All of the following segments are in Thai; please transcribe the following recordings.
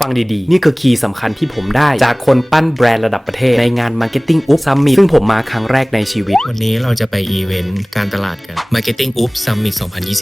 ฟังดีๆ นี่คือคีย์สำคัญที่ผมได้จากคนปั้นแบรนด์ระดับประเทศ ในงาน Marketing Up Summit ซึ่งผมมาครั้งแรกในชีวิต วันนี้เราจะไปอีเวนต์การตลาดกัน Marketing Up Summit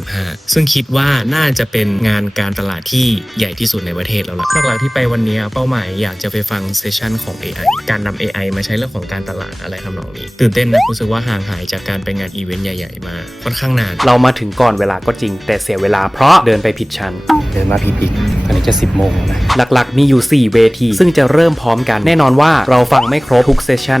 2025 ซึ่งคิดว่าน่าจะเป็นงานการตลาดที่ใหญ่ที่สุดในประเทศแล้วล่ะหลักๆที่ไปวันนี้เป้าหมายอยากจะไปฟังเซสชันของ AI การนำ AI มาใช้เรื่องของการตลาดอะไรทำนองนี้ ตื่นเต้นนะรู้สึกว่าห่างหายจากการไปงานอีเวนต์ใหญ่ๆมาค่อนข้างนานเรามาถึงก่อนเวลาก็จริง แต่เสียเวลาเพราะเดินไปผิดชั้นเดินมาผิดอีกตอนนี้จะ 10โมงแล้วนะหลักๆ มีอยู่ 4 เวที ซึ่งจะเริ่มพร้อมกัน แน่นอนว่าเราฟังไม่ครบทุกเซสชัน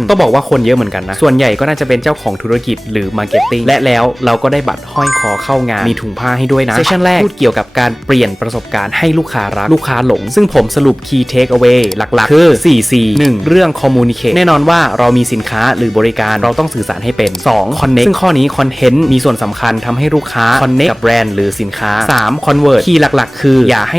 ต้องบอกว่าคนเยอะเหมือนกันนะ ส่วนใหญ่ก็น่าจะเป็นเจ้าของธุรกิจหรือมาร์เก็ตติ้งและแล้วเราก็ได้บัตรห้อยคอเข้างาน มีถุงผ้าให้ด้วยนะ เซสชันแรกพูดเกี่ยวกับการเปลี่ยนประสบการณ์ให้ลูกค้ารักลูกค้าหลง ซึ่งผมสรุป key take away หลักๆ คือ 4C 1เรื่อง communicate แน่นอนว่าเรามีสินค้าหรือบริการเราต้องสื่อสารให้เป็น 2 connect ซึ่งข้อนี้ content มีส่วนสำคัญทำให้ลูกค้า connect กับแบรนด์หรือสินค้า 3 convert คีย์หลักๆ คือ อย่าให้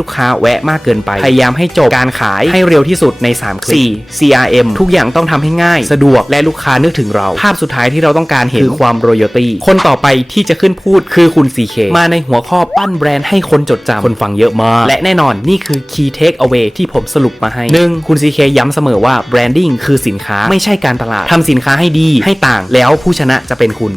ลูกค้าแวะมากเกินไปพยายามให้จบการขายให้เร็วที่สุดใน 3 คลิก4 CRM ทุกอย่างต้องทำให้ง่าย สะดวกและลูกค้านึกถึงเรา ภาพสุดท้ายที่เราต้องการเห็นคือความ royalty คนต่อไปที่จะขึ้นพูดคือคุณ CK มาในหัวข้อปั้นแบรนด์ให้คนจดจำคนฟังเยอะมาก และแน่นอนนี่คือ key take away ที่ผมสรุปมาให้ 1. คุณ CK ย้ำเสมอว่า branding คือสินค้าไม่ใช่การตลาดทำสินค้าให้ดีให้ต่างแล้วผู้ชนะจะเป็นคุณ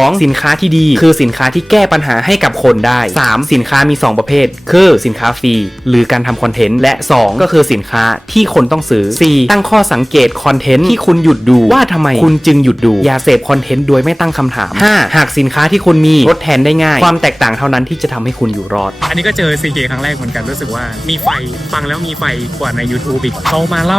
2. สินค้าที่ดีคือสินค้าที่แก้ปัญหาให้กับคนได้ 3. สินค้ามี 2 ประเภท คือสินค้าฟรีหรือการทำคอนเทนต์และ 2ก็คือสินค้าที่คนต้องซื้อ 4. ตั้งข้อสังเกตคอนเทนต์ที่คุณหยุดดูว่าทำไมคุณจึงหยุดดู อย่าเสพคอนเทนต์โดยไม่ตั้งคำถาม 5. หากสินค้าที่คุณมีทดแทนได้ง่าย ความแตกต่างเท่านั้นที่จะทำให้คุณอยู่รอด อันนี้ก็เจอ CK ครั้งแรกเหมือนกันรู้สึกว่ามีไฟฟังแล้วมีไฟกว่าใน YouTube อีกเขามาเล่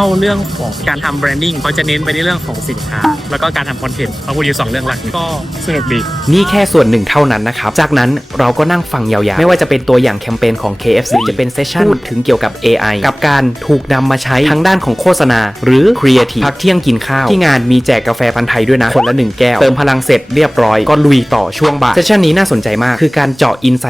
าเรื่องของการทำแบรนดิ้งเขาจะเน้นไปในเรื่องของสินค้า แล้วก็การทำคอนเทนต์เขาพูดอยู่สองเรื่องหลักก็สนุกดีนี่แค่ส่วนหนึ่งเท่านั้นนะครับ จากนั้นเราก็นั่งฟังยาวๆ ไม่ว่าจะเป็นตัวอย่างแคมเปญของ KFC จะเป็นเซสชั่นพูดถึงเกี่ยวกับ AI กับการถูกนำมาใช้ทางด้านของโฆษณา หรือ Creative พักเที่ยงกินข้าว ที่งานมีแจกกาแฟพันธ์ไทยด้วยนะ คนละหนึ่งแก้ว เติมพลังเสร็จเรียบร้อย ก็ลุยต่อช่วงบ่ายเซสชั่นนี้น่าสนใจมาก คือการเจาะอินไซ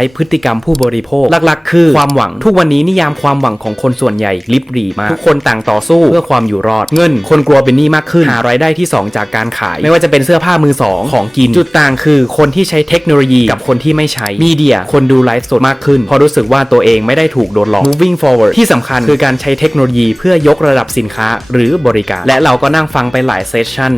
ต์พฤติกรรมผู้บริโภค หลักๆ คือความหวังทุกวันนี้นิยามความหวังของคนส่วนใหญ่ลิบหรี่มากทุกคนต่างต่อสู้เพื่อความอยู่รอดเงิน คนกลัวเป็นหนี้มากขึ้นหารายได้ที่ 2 จากการขาย ไม่ว่าจะเป็นเสื้อผ้ามือสองของกินจุดต่างคือคนที่ใช้เทคโนโลยีกับคนที่ไม่ใช้มีเดีย คนดูไลฟ์สดมากขึ้นเพราะรู้สึกว่าตัวเองไม่ได้ถูกโดนหลอก moving forward ที่สำคัญคือการใช้เทคโนโลยีเพื่อยกระดับสินค้าหรือบริการ และเราก็นั่งฟังไปหลายเซสชั่น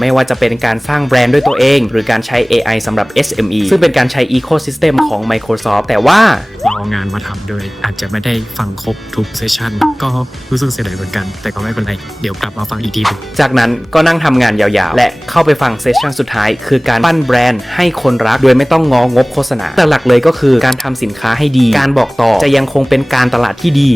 ไม่ว่าจะเป็นการสร้างแบรนด์ด้วยตัวเอง หรือการใช้ AI สำหรับ SME ซึ่งเป็นการใช้ ecosystem ของ Microsoft แต่ว่าเราเอางานมาทำโดยอาจจะไม่ได้ฟังครบทุกเซสชันก็รู้สึกเสียดายเหมือนกัน แต่ก็ไม่เป็นไร เดี๋ยวกลับมาฟังอีกทีหนึงจากนั้นก็นั่งทำงานยาวๆ และเข้าไปฟังเซสชั่นสุดท้าย คือการปั้นแบรนด์ให้คนรักโดยไม่ต้องงองบโฆษณาแต่หลักเลยก็คือการทำสินค้าให้ดี การบอกต่อจะยังคงเป็นการตลาดที่ดี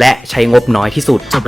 และใช้งบน้อยที่สุดจบ